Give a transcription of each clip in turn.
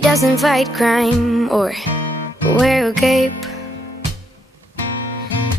doesn't fight crime or wear a cape.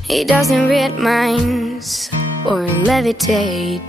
He doesn't read minds or levitate.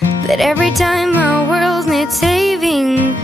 But every time our world needs saving,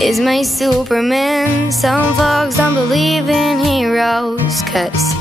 is my Superman. Some folks don't believe in heroes, cause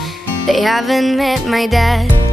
they haven't met my dad.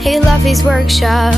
He loved his workshop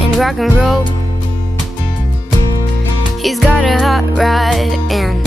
and rock and roll. He's got a hot rod and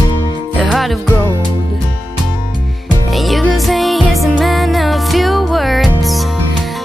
a heart of gold. And you could say he's a man of few words,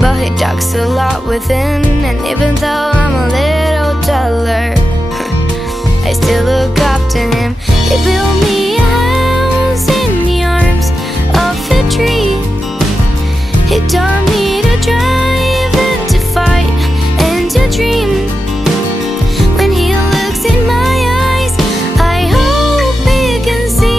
but he talks a lot within. And even though I'm a little taller, I still look up to him. He built me a house in the arms of a tree. He taught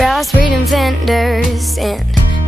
Brass reading fenders and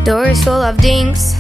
doors full of dinks.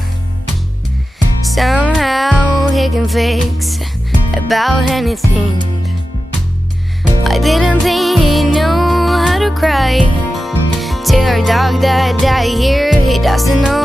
Somehow he can fix about anything. I didn't think he knew how to cry. Till our dog that died here, he doesn't always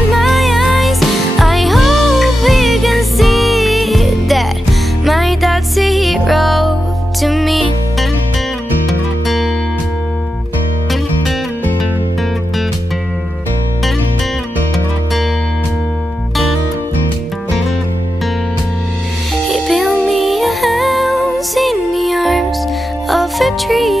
a tree.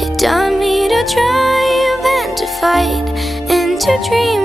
He taught me to drive and to fight and to dream.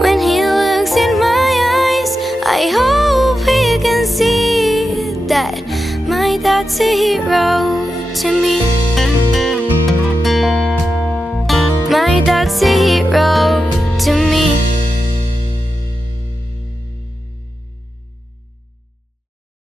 When he looks in my eyes, I hope he can see that my dad's a hero to me.